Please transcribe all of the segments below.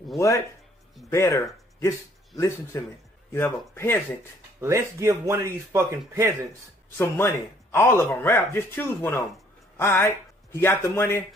What better? Just listen to me. You have a peasant. Let's give one of these fucking peasants some money. All of them rap. Just choose one of them. All right. He got the money.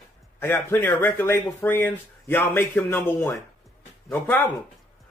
I got plenty of record label friends. Y'all make him number one. No problem.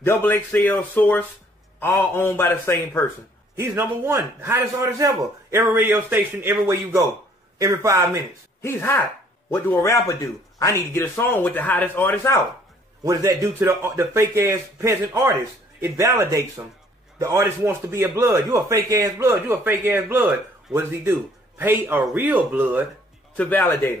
Double XL Source, all owned by the same person. He's number one, hottest artist ever. Every radio station, everywhere you go, every five minutes. He's hot. What do a rapper do? I need to get a song with the hottest artist out. What does that do to the, the fake ass peasant artist? It validates him. The artist wants to be a blood. You a fake ass blood. You a fake ass blood. What does he do? Pay a real blood to validate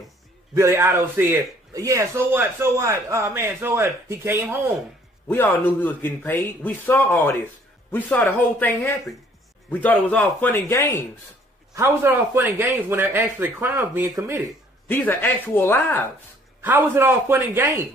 him. Billy Idol said, yeah, so what? So what? Oh man, so what? He came home. We all knew he was getting paid. We saw all this. We saw the whole thing happen. We thought it was all fun and games. How is it all fun and games when there are actually crimes being committed? These are actual lives. How is it all fun and games?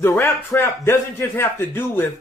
The rap trap doesn't just have to do with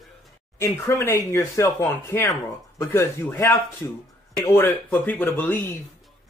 incriminating yourself on camera because you have to in order for people to believe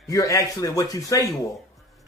you're actually what you say you are.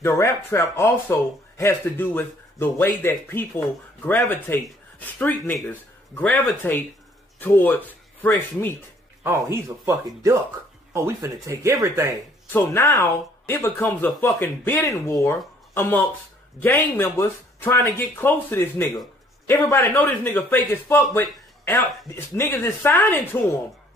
The rap trap also has to do with the way that people gravitate, street niggas gravitate towards fresh meat. Oh, he's a fucking duck. Oh, we finna take everything. So now it becomes a fucking bidding war amongst gang members trying to get close to this nigga. Everybody know this nigga fake as fuck, but out, niggas is signing to him.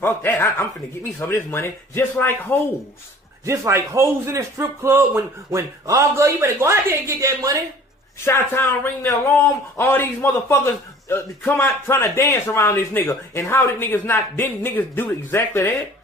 Fuck that. I, am finna get me some of this money just like hoes. Just like hoes in a strip club when, when, oh girl, you better go out there and get that money. Shot Town ring the alarm. All these motherfuckers uh, come out trying to dance around this nigga. And how did niggas not, didn't niggas do exactly that?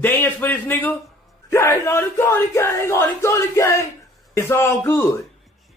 Dance for this nigga? Gang on the go the gang, on the go the gang. It's all good.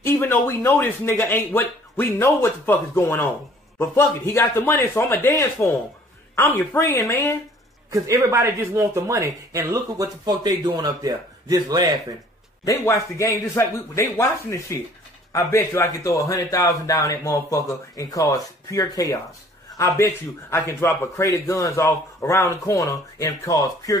Even though we know this nigga ain't what, we know what the fuck is going on. But fuck it, he got the money, so I'ma dance for him. I'm your friend, man. Cause everybody just wants the money. And look at what the fuck they doing up there. Just laughing. They watch the game just like we, they watching the shit. I bet you I can throw a hundred thousand down that motherfucker and cause pure chaos. I bet you I can drop a crate of guns off around the corner and cause pure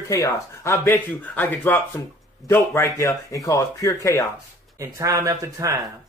chaos. I bet you I can drop some dope right there and cause pure chaos. And time after time.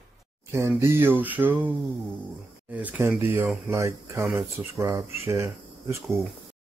Ken Deo Show. It's Ken Deo. Like, comment, subscribe, share. It's cool.